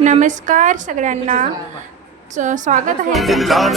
नमस्कार सगळ्यांना. स्वागत आहे लाल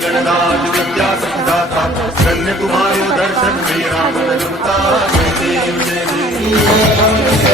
जय गणराज विद्या संदाता धन्य तुम्हारो दर्शन श्री राम रमता जय देव जय देव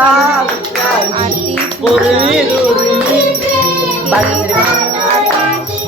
आरती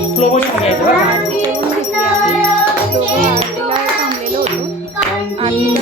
स्लो मोशन घ्यायचं आरतीला होतो आणि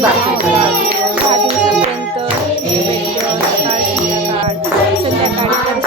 दहा दिवसापर्यंत संध्याकाळी खूप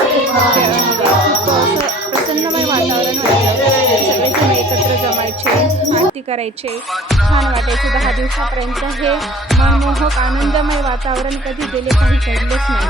असं प्रसन्नमय वातावरण व्हायचं सगळेजण एकत्र जमायचे मस्ती करायचे. छान वाटायचे दहा दिवसापर्यंत. हे मनमोहक आनंदमय वातावरण कधी गेले काही कळलेच नाही.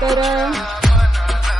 तर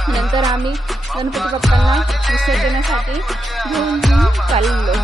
नंतर आम्ही गणपती बाप्पांना विसर्जनासाठी घेऊन घेऊन चाललो.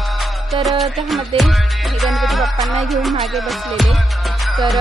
तर त्यामध्ये हे गणपती बाप्पांना घेऊन मागे बसलेले. तर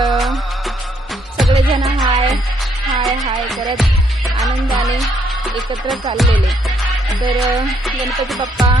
सगळेजण हाय हाय हाय करत आनंदाने एकत्र चाललेले. तर गणपती बाप्पा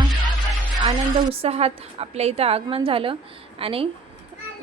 आनंद उत्साहात आपल्या इथं आगमन झालं आणि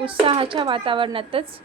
उत्साहाच्या वातावरणातच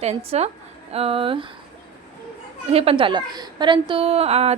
त्यांचं हे पण झालं. परंतु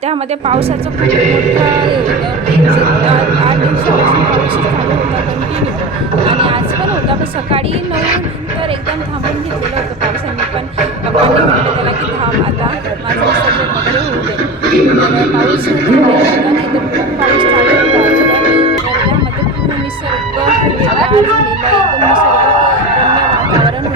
त्यामध्ये पावसाचं खूप मोठं हे होतं. आठ दिवसापासून पाऊस चालू होता कंटिन्यू आणि आज पण होता. पण सकाळी नऊ तर एकदम थांबून घेतलेलं होतं पावसाने पण पप्पांनी म्हटलं त्याला की थांब आता. माझं सगळं वगैरे होऊ दे. पाऊस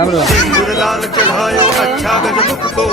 लाल चढ़ायो अच्छा गजमुख को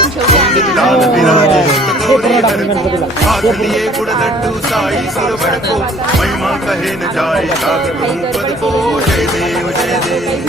लाल विराजे सुखदोरी हर को हाथ लिए गुड़ लड्डू साई सुरवर को महिमा कहे न जाए लाख पद को जय देव जय देव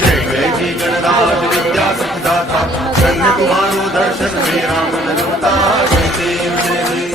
जय जय जी गणराज विद्या सखदाता धन्य तुम्हारो दर्शन मेरा मन रमता जय देव जय देव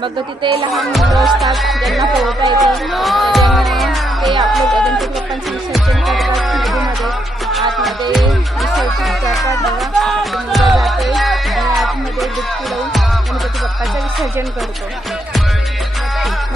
मग तिथे लहान मुलं असतात ज्यांना पोहता येते. ते आपलं गणपती बाप्पांचं विसर्जन करतात नदीमध्ये. आतमध्ये विसर्जन करतात बघा. आणि आतमध्ये डुबकी लावून गणपती बाप्पाचं विसर्जन करतो.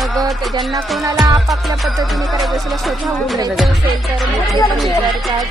मग ते ज्यांना कोणाला आपापल्या पद्धतीने करायचं असेल स्वतः उतरायचं असेल तर मग ते पण विचारतात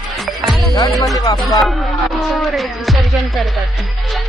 आणि विसर्जन करतात.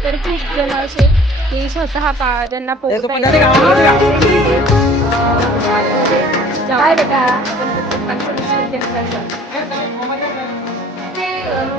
तर खूप जण असे की स्वतः पा ज्यांना जाऊ बेटा. विसर्जन करतात.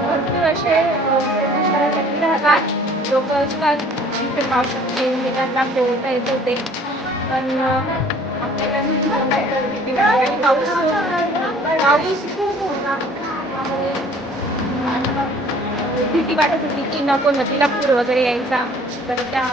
भरपूर असे राहतात. लोक असतात पोहता येत होते. पण पाऊस खूप होता भीती वाटत होती की नको नदीला पूर वगैरे यायचा तर त्या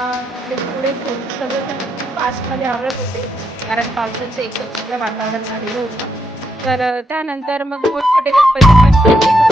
पुढे सगळं फास्टमध्ये आवडत होते कारण पावसाचं एकच वातावरण झालेलं होतं तर त्यानंतर मग मोठमोठे गणपती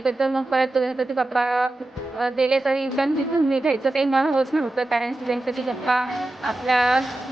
सगळेजण मग परत तुझ्यासाठी गप्पा दिले तरी पण तिथून निघायचं काही मला होत नव्हतं. कारण की गप्पा आपल्या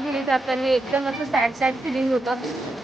घरी जाताना एकदम असं सॅड सॅड फिलिंग होतं.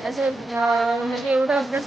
असं म्हणजे एवढं आपलं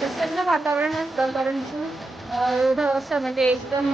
प्रसन्न वातावरण असतं. कारण एवढं असं म्हणजे एकदम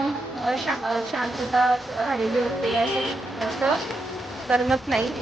शा शांतता राहिली होती. असं असं करमत नाही.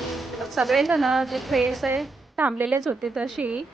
सगळेजण जे फ्रेश आहे थांबलेलेच होते तशी.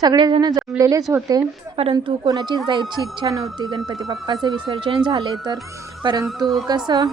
सगळेजण जमलेलेच होते परंतु कोणाचीच जायची इच्छा नव्हती. गणपती बाप्पाचे विसर्जन झाले तर. परंतु कसं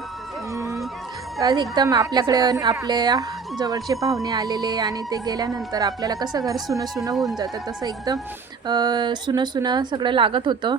एकदम आपल्याकडे आपल्या जवळचे पाहुणे आलेले आणि ते गेल्यानंतर आपल्याला कसं घर सुनं सुनं होऊन जातं तसं एकदम सुनं सुनं सगळं लागत होतं.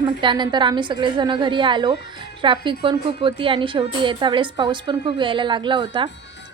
मग त्यानंतर आम्ही सगळेजण घरी आलो. ट्रॅफिक पण खूप होती आणि शेवटी येता वेळेस पाऊस पण खूप यायला लागला होता.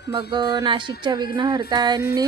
मग नाशिकच्या विघ्नहर्त्यांनी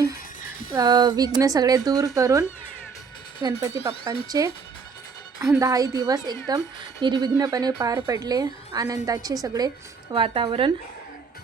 विघ्न सगळे दूर करून गणपती बाप्पांचे दहाही दिवस एकदम निर्विघ्नपणे पार पडले. आनंदाचे सगळे वातावरण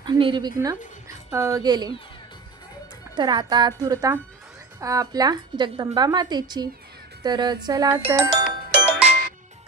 निर्विघ्न गेले. तर आता तुरता आपल्या जगदंबा मातेची. तर चला तर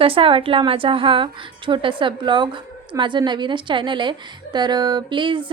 कसा वाटला माझा हा छोटासा ब्लॉग? माझं नवीनच चॅनल आहे. तर प्लीज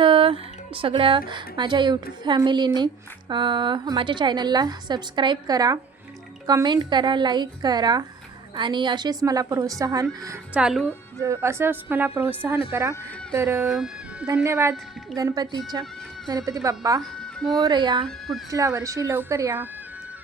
सगळ्या माझ्या यूट्यूब फॅमिलीने माझ्या चॅनलला सबस्क्राईब करा कमेंट करा लाईक करा आणि असेच मला प्रोत्साहन चालू ज- असंच मला प्रोत्साहन करा. तर धन्यवाद गणपतीच्या गणपती बाप्पा. मोर या पुढच्या वर्षी लवकर या.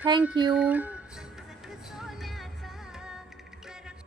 थँक्यू